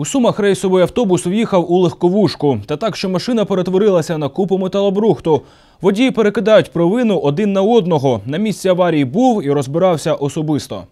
У Сумах рейсовий автобус в'їхав у легковушку, та так, що машина перетворилася на купу металобрухту. Водії перекидають провину один на одного. На місці аварії був і розбирався особисто.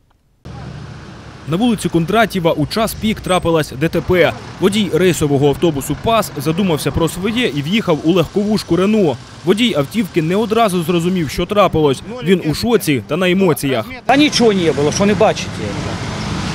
На вулиці Кондратєва у час пік трапилась ДТП. Водій рейсового автобусу ПАС задумався про своє і в'їхав у легковушку Рено. Водій автівки не одразу зрозумів, що трапилось. Він у шоці та на емоціях. А нічого не було, що не бачите.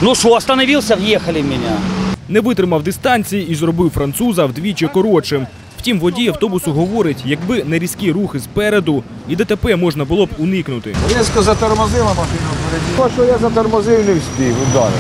Ну що, остановився, в'їхали в мене. Не витримав дистанції і зробив француза вдвічі коротшим. Втім, водій автобусу говорить, якби не різкі рухи спереду, і ДТП можна було б уникнути. Різко затормозила машину впереді. Що я затормозив, не встиг, ударив.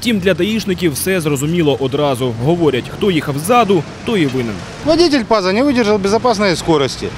Втім, для даїшників все зрозуміло одразу. Говорять, хто їхав ззаду, той і винен. Водитель ПАЗа не выдержал безопасной скорости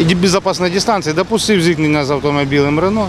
и безопасной дистанции, допустив зіткнення з автомобілем Рено.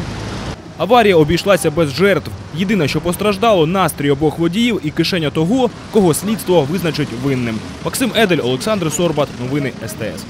Аварія обійшлася без жертв. Єдине, що постраждало, настрій обох водіїв і кишеня того, кого слідство визначить винним. Максим Едель, Олександр Сорбат. Новини СТС.